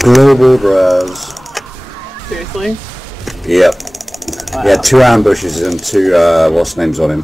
Global Raz. Seriously? Yep. Wow. He had two ambushes and two, uh, what's names on him.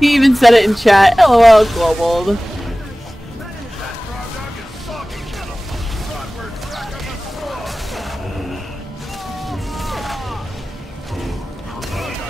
He even said it in chat. LOL, global.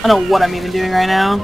I don't know what I'm even doing right now.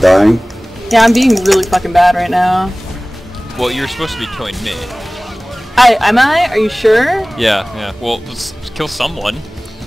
Dying. Yeah, I'm being really fucking bad right now. Well, you're supposed to be killing me. I am I? Are you sure? Yeah, yeah. Well, let's kill someone.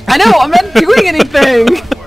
I know, I'm not doing anything!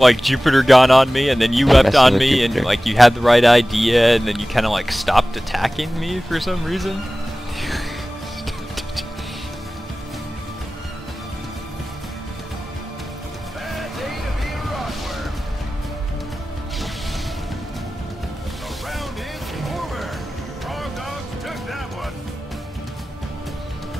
Like Jupiter got on me, and then you leapt on with me, and like you had the right idea, and then you kind of like stopped attacking me for some reason.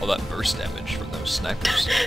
All that burst damage from those snipers.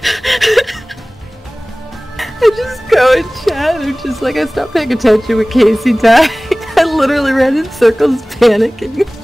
I just go in chat and I'm just like, I stopped paying attention when Casey died. I literally ran in circles panicking.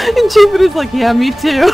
And Jupiter's like, yeah, me too.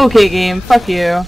Okay, game, fuck you.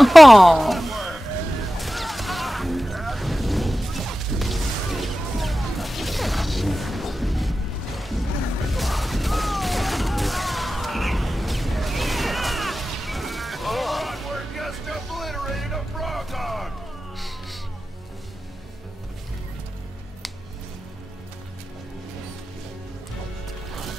A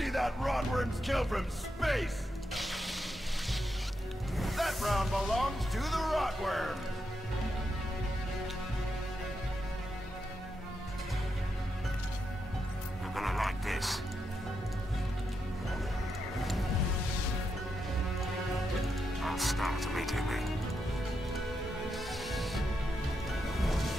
see that Rotworm's kill from space! That round belongs to the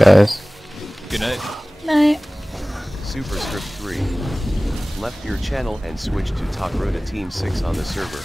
Alright guys. Good night. Night. Superscript 3. Left your channel and switch to Talk Rota Team 6 on the server.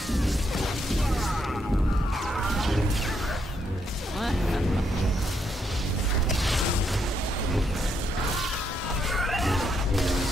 What?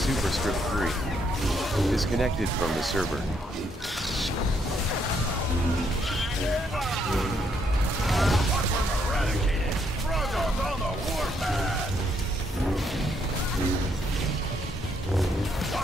Superscript 3. Disconnected from the server.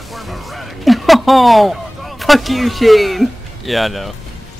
Oh, fuck you, Shane. Yeah, I know.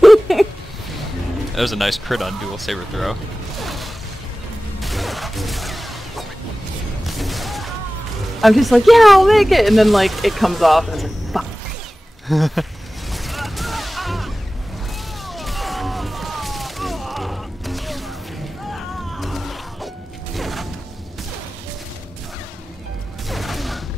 that was a nice crit on dual saber throw. I'm just like, yeah, I'll make it, and then like it comes off, and I'm like, fuck.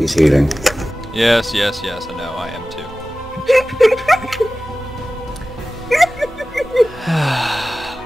He's healing. Yes, yes, yes, I know, I am too.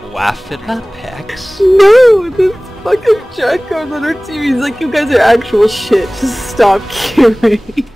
Laugh at the pecs. No, this fucking Jack goes on our team. He's like, you guys are actual shit. Just stop queuing.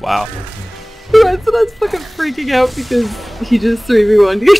Wow. That's what I fucking freaking out because he just 3v1'd your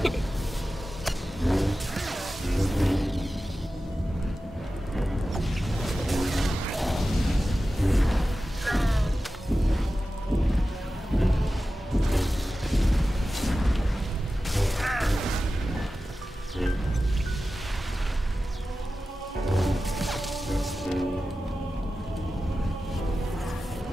team.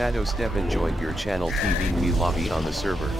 Shadow Steven joined your channel PvP lobby on the server.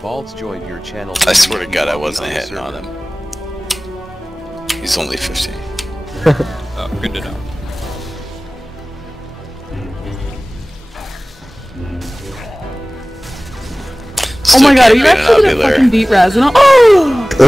Balds joined your channel. I swear to God, I wasn't the hitting on him. He's only 15. Oh, good to know. oh my god, are you actually gonna fucking beat Razina? Oh!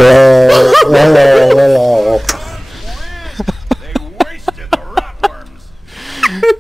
They wasted the Rotworms.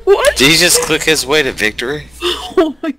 what? Did he just click his way to victory? Oh my